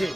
चल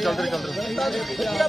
चल चल।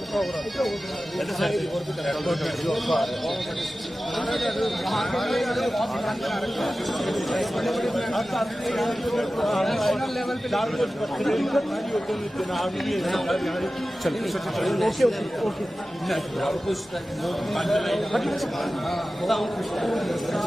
चलो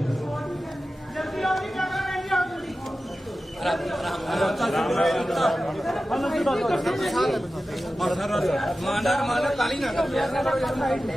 माना माना काली ना करो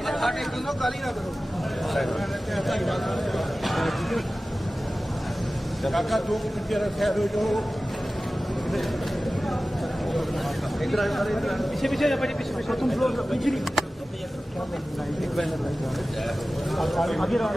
मत्था टेकन दो काली ना करो काका दो कुत्ते रखे हो जो पीछे पीछे जा पीछे पीछे तुम फ्लोर पीछे आगे रहो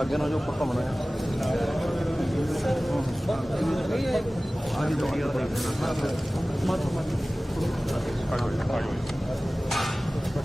ਅੱਗੇ ਨਾਲ ਜੋ ਘੁੰਮਣਾ ਹੈ ਆਜੀ ਤੋਂ ਆਇਆ ਦੇਖਣਾ ਮਤ ਮਤ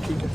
ਠੀਕ ਹੈ।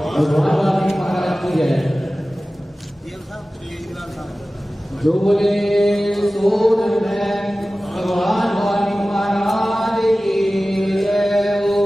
वाली महाराज की जय जो बोले सो निर्भय भगवान वाली महाराज की जय हो।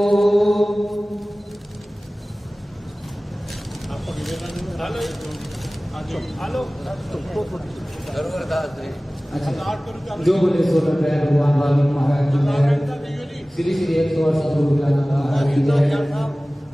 जो बोले सो निर्भय भगवान वाली महाराज की जय श्री श्री एक सौ अड़सठ गुरु महाराज की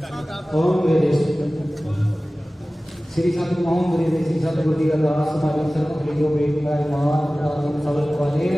जय ओम वेदेश श्री सत ओम वेदेश श्री सतगुरु जी अरदास हमारे सर्व जो बेटियाँ मान प्रार्थना सब वाले।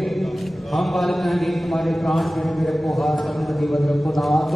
हम बालक हैं नीत तुम्हारे प्राण में मेरे को हाथ सब जीवन रखो, नाथ।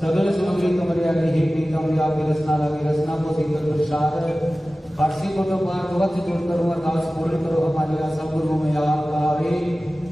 सगल सुनगरी तुम्हारे आगे हे प्रीतम या की रसना लागे रसना को शीतल प्रसाद। फारसी को तो से जोड़ करो अरदास पूर्ण करो, हमारे आशा गुरु में याद आवे।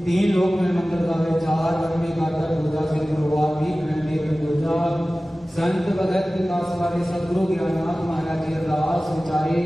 तीन लोक में मंगल गावे, चार वन में गाकर पूजा से गुरुवार भी में देव पूजा संत भगत विकास वाले सदगुरु ज्ञाननाथ महाराज जी अरदास विचारे,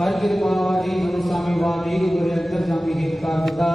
पर कृपा वाली मनु स्वामी वाले गुरु अंतर जामी हित का पिता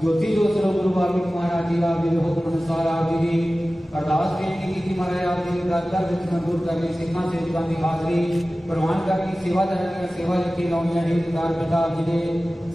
ज्योति जो गुरु वाल्मीकि महाराज जी आदि के हुक्म अनुसार आप जी की अरदास बेनती की थी महाराज आप जी का दर विच मंजूर करके ली सिखा सेवकां की हाजरी प्रवान कर ली सेवा दरन की सेवा लिखी लाउणियाँ हित दार पिता जी ने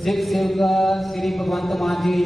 सिख सेवक श्री भगवंत मान जी,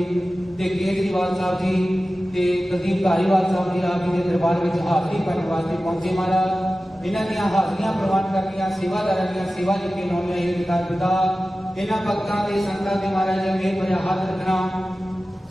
ते केजरीवाल साहब जी ਤੇ ਕੁਲਦੀਪ ਧਾਰੀਵਾਲ ਸਾਹਿਬ ਜੀ ਆਪ ਜੀ ਦੇ ਦਰਬਾਰ ਵਿੱਚ ਹਾਜ਼ਰੀ ਭਰਨ ਵਾਸਤੇ ਪਹੁੰਚੇ ਮਹਾਰਾਜ। ਇਹਨਾਂ ਦੀਆਂ ਹਾਜ਼ਰੀਆਂ ਪ੍ਰਵਾਨ ਕਰਨੀਆਂ ਸੇਵਾਦਾਰਾਂ ਦੀਆਂ ਸੇਵਾ ਲਿਖੇ ਨੌਮੀਆਂ ਇਹ ਵਿਕਾਰ ਪਿਤਾ ਇਹਨਾਂ ਭਗਤਾਂ ਦੇ ਸੰਤਾਂ ਦੇ ਮਹਾਰਾਜ ਅੱਗੇ ਭਰਿਆ ਹੱਥ ਰੱਖਣਾ।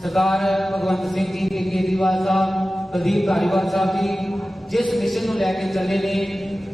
ਸਰਦਾਰ ਭਗਵੰਤ ਸਿੰਘ ਜੀ ਤੇ ਕੇਜਰੀਵਾਲ ਸਾਹਿਬ ਕੁਲਦੀਪ ਧਾਰੀਵਾਲ ਸਾਹਿਬ ਜੀ, ਜਿਸ ਮਿਸ਼ਨ ਨੂੰ ਲੈ ਕੇ ਚੱਲੇ ਨੇ,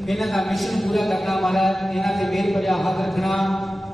ਇਹਨਾਂ ਦਾ ਮਿਸ਼ਨ ਪੂਰਾ ਕਰਨਾ ਮਹਾਰਾਜ, ਇਹਨਾਂ ਤੇ ਮਿਹਰ ਭਰਿਆ ਹੱਥ ਰੱਖਣਾ।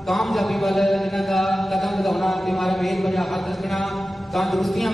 ਕਾਮਯਾਬੀ ਵੱਲ ਇਹਨਾਂ ਦਾ ਕਦਮ ਵਧਾਉਣਾ ਤੇ ਮਾਰੇ ਮਿਹਰ ਭਰਿਆ ਹੱਥ ਰੱਖਣਾ। ਤੰਦਰੁਸਤੀਆਂ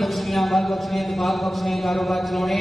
बख्शने ने दिमाग कारोबार चलाने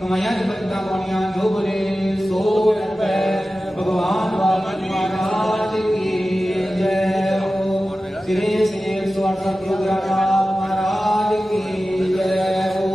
कमाया की पंता पौनिया जो बोले सो भगवान महाराज की जय। हो महाराज की जय हो।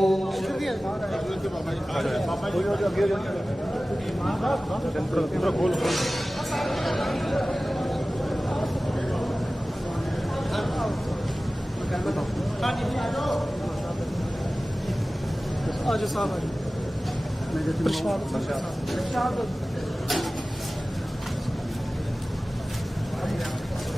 Thank you. ਆ ਜਾਓ ਸਾਹਿਬ ਆ ਜਾਓ ਪ੍ਰਸ਼ਾਦ ਪ੍ਰਸ਼ਾਦ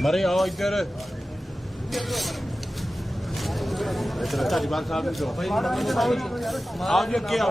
ਮਰੇ ਆਓ ਇੱਧਰ ਤੁਹਾਡੀ ਬਾਤ ਸਾਹਿਬ ਨੂੰ ਦਿਓ ਆਓ ਜੀ ਅੱਗੇ ਆਓ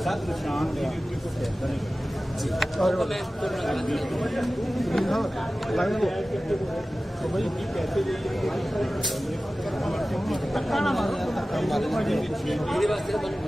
ਸਤ ਨਿਸ਼ਾਨ ਦੇ ਉੱਤੇ ਕੋਈ ਫੈਸਲਾ ਨਹੀਂ ਹਾਂ ਲਾਈਨ ਲੋ ਬਈ ਕੀ ਪੈਸੇ ਦੇ ਇਹਦੇ ਵਾਸਤੇ ਤਾਂ ਮੈਨੂੰ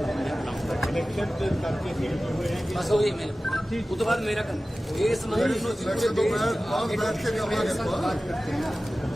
ਬਸ ਉਹ ਹੀ ਮੇਰੇ ਉਸ ਤੋਂ ਬਾਅਦ ਮੇਰਾ ਕੰਮ ਇਸ ਮੰਜ਼ਿਲ ਨੂੰ ਅਸੀਂ ਪੂਰੇ ਦੇਸ਼ बाद बैठ के करेंगे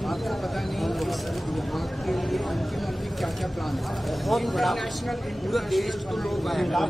आपको पता नहीं इस वहाँ के लिए उनके मन में क्या क्या प्लान था बहुत बड़ा नेशनल पूरा देश ਤੋਂ ਲੋਕ ਆਏ ਮੈਂ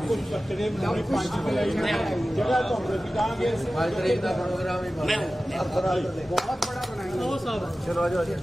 ਉਹ ਸਾਹਿਬ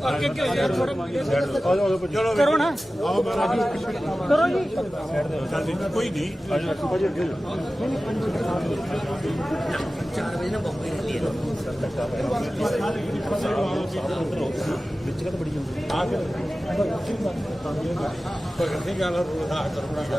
ਅੱਗੇ ਕਿਉਂ ਯਾਰ ਥੋੜਾ ਕਰੋ ਨਾ ਕਰੋ ਜੀ ਕੋਈ ਨਹੀਂ ਚਾਰ ਵਜੇ ਨਾ ਬੰਬਈ ਰਹਿੰਦੀ ਹੈ ਭਗਤ ਸਿੰਘ ਗੱਲ ਆਧਾਰ भगत सिंह अलग रोड़ा करोड़ा का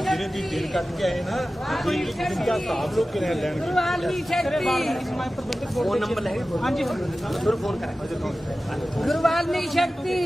जिन्हें भी जेल कट के आए ना जिनका साहब लोग किराया लेंगे फ़ोन नंबर हाँ जी शक्ति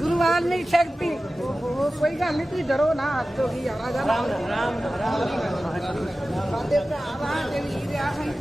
गुरुवाल नहीं शक्ति कोई गल नहीं तुम डरो ना अस तो ही आना जाना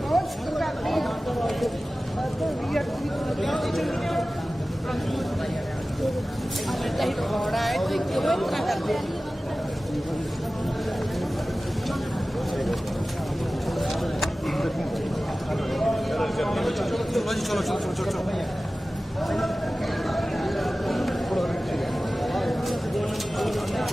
बहुत शुक्र करते हैं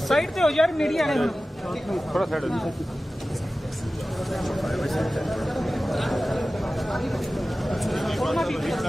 ਸਾਈਡ ਤੇ ਹੋ ਯਾਰ ਮੀਡੀਆ ਨੇ ਥੋੜਾ ਸਾਈਡ ਹੋ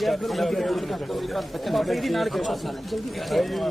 ਗਿਆ ਫਿਰ ਲੱਗ ਗਿਆ ਜਲਦੀ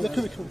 ਦੇਖੋ ਦੇਖੋ।